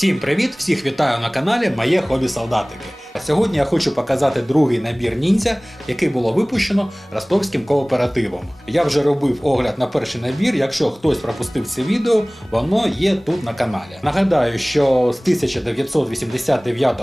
Всім привіт! Всіх вітаю на каналі Моє хобі солдатики. А Сьогодні я хочу показати другий набір ніндзя, який було випущено ростовським кооперативом. Я вже робив огляд на перший набір. Якщо хтось пропустив це відео, воно є тут на каналі. Нагадаю, що з 1989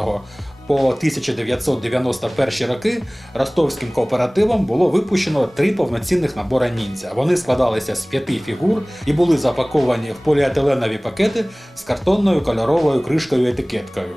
по 1991 роки ростовським кооперативом було випущено три повноцінних набори ніндзя. Вони складалися з п'яти фігур і були запаковані в поліетиленові пакети з картонною кольоровою кришкою етикеткою.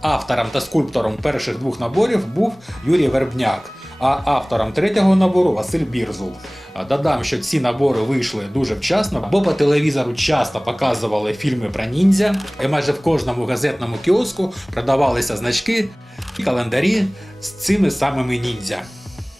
Автором та скульптором перших двох наборів був Юрій Вербняк, а автором третього набору Василь Бірзул. Додам, що ці набори вийшли дуже вчасно, бо по телевізору часто показували фільми про ніндзя, і майже в кожному газетному кіоску продавалися значки і календарі з цими самими ніндзя.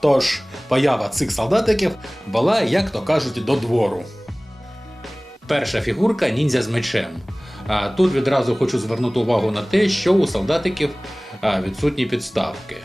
Тож, поява цих солдатиків була, як то кажуть, до двору. Перша фігурка ніндзя з мечем. Тут відразу хочу звернути увагу на те, що у солдатиків відсутні підставки.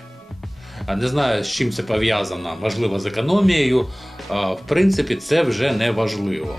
Не знаю, з чим це пов'язано, можливо, з економією. В принципі, це вже не важливо.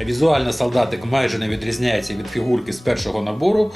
Візуально солдатик майже не відрізняється від фігурки з першого набору.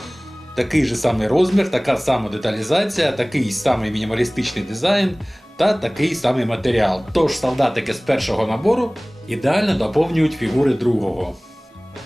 Такий же самий розмір, така сама деталізація, такий самий мінімалістичний дизайн та такий самий матеріал. Тож солдатики з першого набору ідеально доповнюють фігури другого.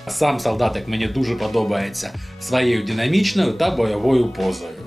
Сам солдатик мені дуже подобається своєю динамічною та бойовою позою.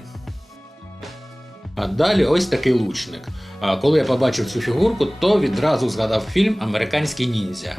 А далі ось такий лучник. А коли я побачив цю фігурку, то відразу згадав фільм Американський ніндзя.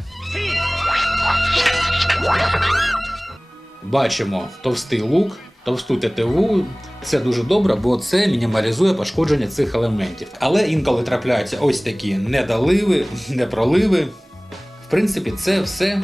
Бачимо товстий лук, товсту тетиву. Це дуже добре, бо це мінімалізує пошкодження цих елементів. Але інколи трапляються ось такі недоливи, непроливи. В принципі, це все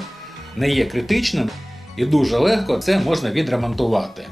не є критичним і дуже легко це можна відремонтувати.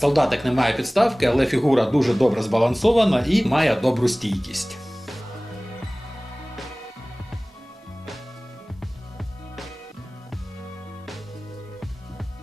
Солдатик не має підставки, але фігура дуже добре збалансована і має добру стійкість.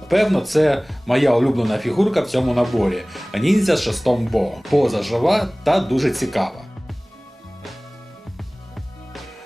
Певно, це моя улюблена фігурка в цьому наборі. Ніндзя з шестом Бо. Поза жива та дуже цікава.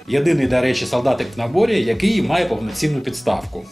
Єдиний, до речі, солдатик в наборі, який має повноцінну підставку.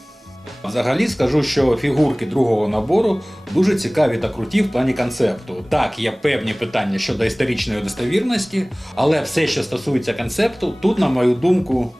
Взагалі скажу, що фігурки другого набору дуже цікаві та круті в плані концепту. Так, є певні питання щодо історичної достовірності, але все, що стосується концепту, тут, на мою думку,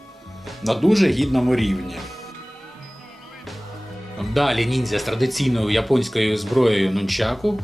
на дуже гідному рівні. Далі ніндзя з традиційною японською зброєю нунчаку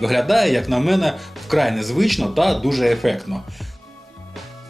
виглядає, як на мене, вкрай незвично та дуже ефектно.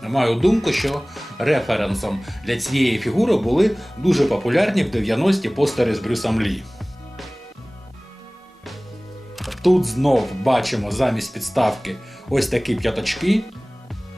На мою думку, що референсом для цієї фігури були дуже популярні в 90-ті постери з Брюсом Лі. Тут знов бачимо замість підставки ось такі п'яточки.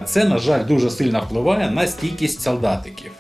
Це, на жаль, дуже сильно впливає на стійкість солдатиків.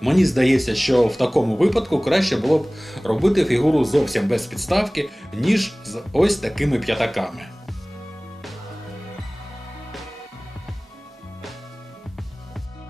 Мені здається, що в такому випадку краще було б робити фігуру зовсім без підставки, ніж з ось такими п'ятаками.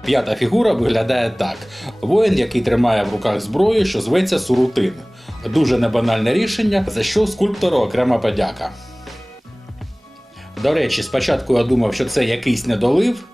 П'ята фігура виглядає так: воїн, який тримає в руках зброю, що зветься Сурутин. Дуже небанальне рішення, за що скульптору окрема подяка. До речі, спочатку я думав, що це якийсь недолив,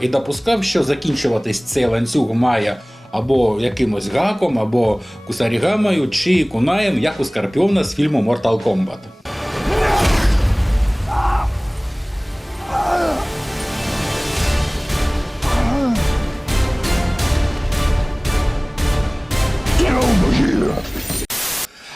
і допускав, що закінчуватись цей ланцюг має або якимось гаком, або кусарігамою чи кунаєм, як у Скорпіона з фільму Mortal Kombat.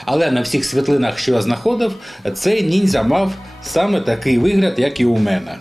Але на всіх світлинах, що я знаходив, цей ніндзя мав саме такий вигляд, як і у мене.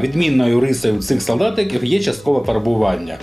Відмінною рисою цих солдатиків є часткове фарбування,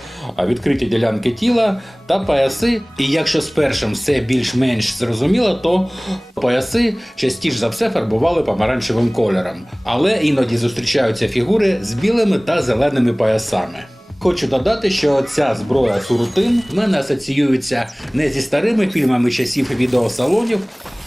відкриті ділянки тіла та пояси. І якщо з першим все більш-менш зрозуміло, то пояси частіше за все фарбували помаранчевим кольором, але іноді зустрічаються фігури з білими та зеленими поясами. Хочу додати, що ця зброя Сурутин в мене асоціюється не зі старими фільмами часів відеосалонів,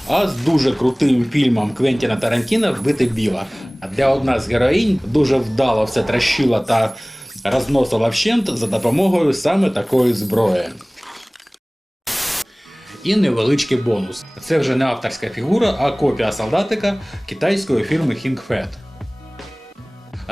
а з дуже крутим фільмом Квентіна Тарантіна Вбити біла, де одна з героїнь дуже вдало все трощила та розносила вщент за допомогою саме такої зброї. І невеличкий бонус. Це вже не авторська фігура, а копія солдатика китайської фірми Хінгфет.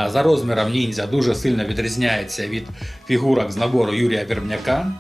За розміром ніндзя дуже сильно відрізняється від фігурок з набору Юрія Вербняка.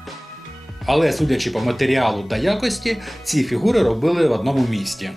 Але судячи по матеріалу та якості, ці фігури робили в одному місті.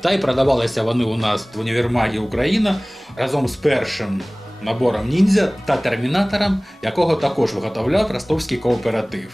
Та й продавалися вони у нас в універмагі Україна разом з першим набором ніндзя та термінатором, якого також виготовляв ростовський кооператив.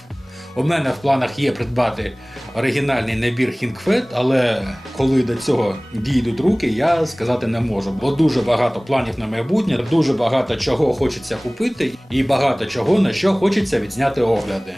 У мене в планах є придбати оригінальний набір Хінкфет, але коли до цього дійдуть руки, я сказати не можу. Бо дуже багато планів на майбутнє, дуже багато чого хочеться купити, і багато чого на що хочеться відзняти огляди.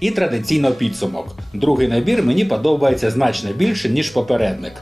І традиційно підсумок. Другий набір мені подобається значно більше, ніж попередник.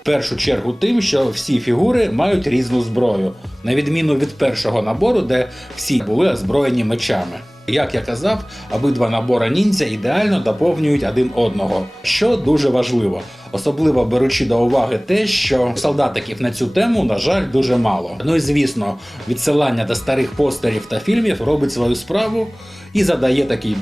В першу чергу тим, що всі фігури мають різну зброю, на відміну від першого набору, де всі були озброєні мечами. Як я казав, обидва набори ніндзя ідеально доповнюють один одного, що дуже важливо, особливо беручи до уваги те, що солдатиків на цю тему, на жаль, дуже мало. Ну і звісно, відсилання до старих постерів та фільмів робить свою справу і задає такий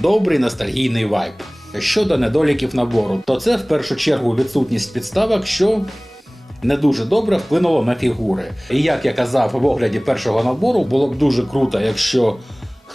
добрий ностальгійний вайб. Щодо недоліків набору, то це в першу чергу відсутність підставок, що не дуже добре вплинуло на фігури. І як я казав в огляді першого набору, було б дуже круто, якщо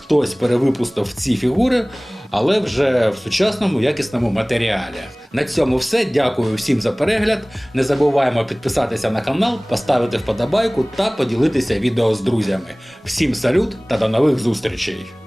хтось перевипустив ці фігури, але вже в сучасному якісному матеріалі. На цьому все. Дякую всім за перегляд. Не забуваємо підписатися на канал, поставити вподобайку та поділитися відео з друзями. Всім салют та до нових зустрічей!